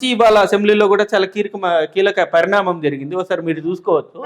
ఇవాళ అసెంబ్లీలో కూడా చాలా కీలక కీలక పరిణామం జరిగింది. ఒకసారి మీరు చూసుకోవచ్చు.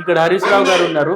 ఇక్కడ హరీష్ రావు గారు ఉన్నారు.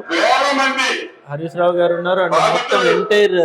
హరీష్ రావు గారు ఉన్నారు అండ్ మొత్తం ఎంటైర్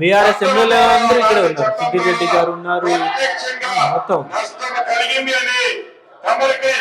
బీఆర్ఎస్ ఎమ్మెల్యే అందరూ ఇక్కడ ఉన్నారు. సిద్దిరెడ్డి గారు ఉన్నారు. మొత్తం. నష్టం కలిగింది అని తమరికి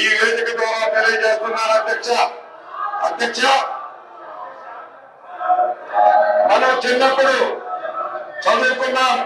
ఈ వేదిక ద్వారా తెలియజేస్తున్నారు అధ్యక్ష. అధ్యక్ష మనం చిన్నప్పుడు చదువుకున్నాం.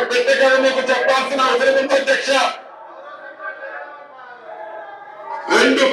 ఒక పెద్ద మీకు చెప్పాల్సిన అవసరం ఉంది అధ్యక్ష. రెండు.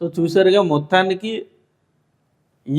సో చూసారుగా మొత్తానికి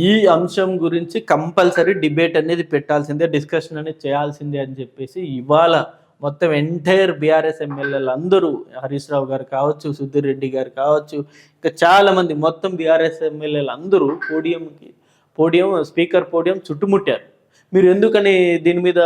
ఈ అంశం గురించి కంపల్సరీ డిబేట్ అనేది పెట్టాల్సిందే డిస్కషన్ అనేది చేయాల్సిందే అని చెప్పేసి ఇవాళ మొత్తం ఎంటైర్ బీఆర్ఎస్ ఎమ్మెల్యేలు అందరూ హరీష్ రావు గారు కావచ్చు సుధీర్ రెడ్డి గారు కావచ్చు ఇంకా చాలా మంది మొత్తం బీఆర్ఎస్ ఎమ్మెల్యేలు అందరూ పోడియంకి పోడియం స్పీకర్ పోడియం చుట్టుముట్టారు. మీరు ఎందుకని దీని మీద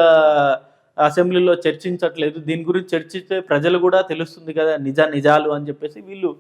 అసెంబ్లీలో చర్చించట్లేదు. దీని గురించి చర్చిస్తే ప్రజలు కూడా తెలుస్తుంది కదా నిజ నిజాలు అని చెప్పేసి వీళ్ళు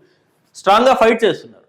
స్ట్రాంగ్గా ఫైట్ చేస్తున్నారు.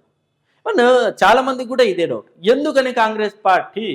అండ్ uh, చాలా మందికి కూడా ఇదే డౌట్ ఎందుకని కాంగ్రెస్ పార్టీ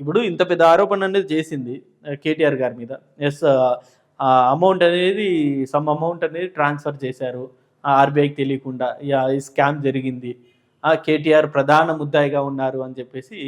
ఇప్పుడు ఇంత పెద్ద ఆరోపణ అనేది చేసింది uh, కేటీఆర్ గారి మీద. ఎస్ అమౌంట్ uh, అనేది సమ్ అమౌంట్ అనేది ట్రాన్స్ఫర్ చేశారు. ఆర్బీఐకి తెలియకుండా ఈ స్కామ్ జరిగింది. ఆ, కేటీఆర్ ప్రధాన ముద్దాయిగా ఉన్నారు అని చెప్పేసి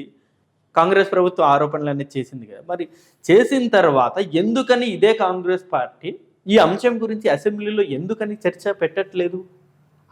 కాంగ్రెస్ ప్రభుత్వం ఆరోపణలు అనేది చేసింది కదా. మరి చేసిన తర్వాత ఎందుకని ఇదే కాంగ్రెస్ పార్టీ ఈ అంశం గురించి అసెంబ్లీలో ఎందుకని చర్చ పెట్టట్లేదు?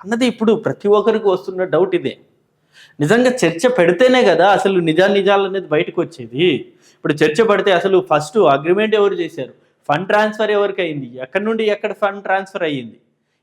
అన్నది ఇప్పుడు ప్రతి ఒక్కరికి వస్తున్న డౌట్ ఇదే. నిజంగా చర్చ పెడితేనే కదా అసలు నిజా నిజాలు అనేది బయటకు వచ్చేది. ఇప్పుడు చర్చ పడితే అసలు ఫస్ట్ అగ్రిమెంట్ ఎవరు చేశారు? ఫండ్ ట్రాన్స్ఫర్ ఎవరికి అయింది? ఎక్కడి నుండి ఎక్కడ ఫండ్ ట్రాన్స్ఫర్ అయ్యింది?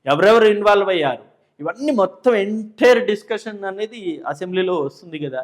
ఎవరెవరు ఇన్వాల్వ్ అయ్యారు? ఇవన్నీ మొత్తం ఎంటైర్ డిస్కషన్ అనేది అసెంబ్లీలో వస్తుంది కదా.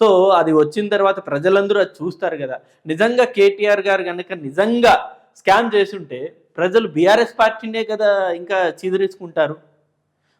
సో అది వచ్చిన తర్వాత ప్రజలందరూ అది చూస్తారు కదా. నిజంగా కేటీఆర్ గారు కనుక నిజంగా స్కామ్ చేసుంటే ప్రజలు బీఆర్ఎస్ పార్టీనే కదా ఇంకా చీదరించుకుంటారు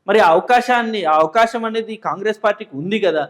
మరి ఆ అవకాశాన్ని ఆ అవకాశం అనేది కాంగ్రెస్ పార్టీకి ఉంది కదా.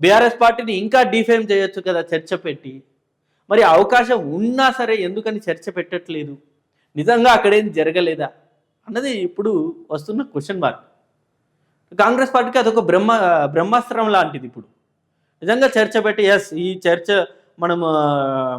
బీఆర్ఎస్ పార్టీని ఇంకా డిఫేమ్ చేయొచ్చు కదా చర్చ పెట్టి. మరి అవకాశం ఉన్నా సరే ఎందుకని చర్చ పెట్టట్లేదు? నిజంగా అక్కడేం జరగలేదా? అన్నది ఇప్పుడు వస్తున్న క్వశ్చన్ మార్క్ కాంగ్రెస్ పార్టీకి అదొక బ్రహ్మ బ్రహ్మాస్త్రం లాంటిది ఇప్పుడు. నిజంగా చర్చ పెట్టి ఎస్ ఈ చర్చ మనం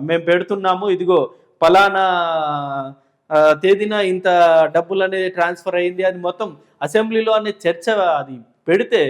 మేము పెడుతున్నాము. ఇదిగో పలానా తేదీన ఇంత డబ్బులు అనేది ట్రాన్స్ఫర్ అయింది అది మొత్తం అసెంబ్లీలో అనే చర్చ అది పెడితే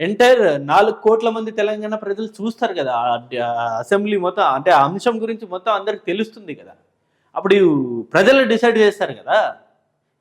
ఎంటైర్ నాలుగు కోట్ల మంది తెలంగాణ ప్రజలు చూస్తారు కదా అసెంబ్లీ మొత్తం. అంటే ఆ అంశం గురించి మొత్తం అందరికి తెలుస్తుంది కదా. అప్పుడు ప్రజలు డిసైడ్ చేస్తారు కదా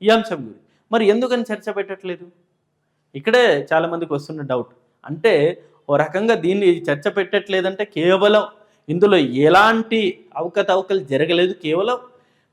ఈ అంశం గురించి. మరి ఎందుకని చర్చ పెట్టట్లేదు? ఇక్కడే చాలామందికి వస్తున్న డౌట్. అంటే ఓ రకంగా దీన్ని చర్చ పెట్టట్లేదంటే కేవలం ఇందులో ఎలాంటి అవకతవకలు జరగలేదు. కేవలం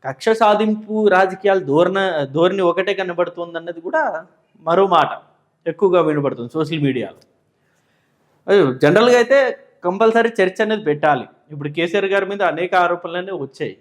కక్ష సాధింపు రాజకీయాల ధోరణ ధోరణి ఒకటే కనబడుతుంది అన్నది కూడా మరో మాట ఎక్కువగా వినబడుతుంది సోషల్ మీడియాలో. జనరల్గా అయితే కంపల్సరీ చర్చ అనేది పెట్టాలి. ఇప్పుడు కేసీఆర్ గారి మీద అనేక ఆరోపణలు వచ్చాయి.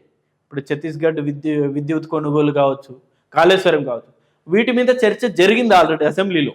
ఇప్పుడు ఛత్తీస్గఢ్ విద్యు విద్యుత్ కొనుగోలు కావచ్చు కాళేశ్వరం కావచ్చు వీటి మీద చర్చ జరిగింది ఆల్రెడీ అసెంబ్లీలో.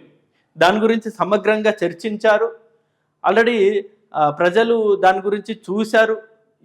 దాని గురించి సమగ్రంగా చర్చించారు. ఆల్రెడీ ప్రజలు దాని గురించి చూశారు.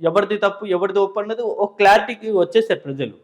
ఎవరిది తప్పు ఎవరిది ఒప్పు అన్నది ఒక క్లారిటీకి వచ్చేసారు ప్రజలు.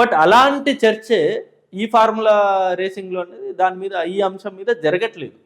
బట్ అలాంటి చర్చే ఈ ఫార్ములా రేసింగ్లో అనేది దాని మీద ఈ అంశం మీద జరగట్లేదు.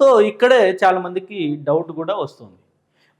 సో ఇక్కడే చాలామందికి డౌట్ కూడా వస్తుంది.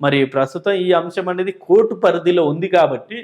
మరి ప్రస్తుతం ఈ అంశం అనేది కోర్టు పరిధిలో ఉంది కాబట్టి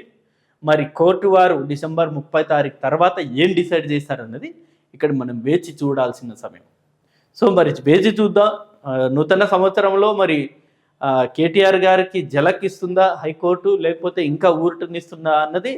మరి కోర్టు వారు డిసెంబర్ ముప్పై తారీఖు తర్వాత ఏం డిసైడ్ చేశారన్నది ఇక్కడ మనం వేచి చూడాల్సిన సమయం. సో మరి వేచి చూద్దాం. నూతన సంవత్సరంలో మరి కేటీఆర్ గారికి జలక్ ఇస్తుందా హైకోర్టు లేకపోతే ఇంకా ఊరటనిస్తుందా అన్నది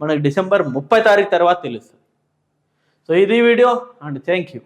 మనకు డిసెంబర్ ముప్పై తారీఖు తర్వాత తెలుస్తుంది. సో ఇది వీడియో అండ్ థ్యాంక్ యూ.